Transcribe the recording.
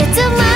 It's a my